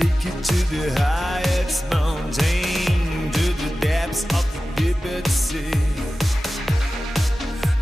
take you to the highest mountain, to the depths of the deepest sea.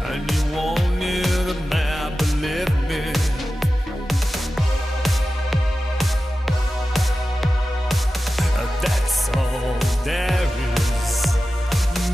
And you won't need a map, believe me. That's all there is.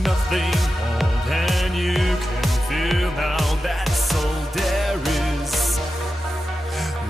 Nothing more than you can feel now. That's all there is.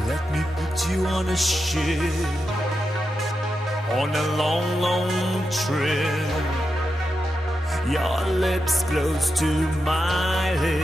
Let me put you on a ship on a long, long trip. Your lips close to my lips.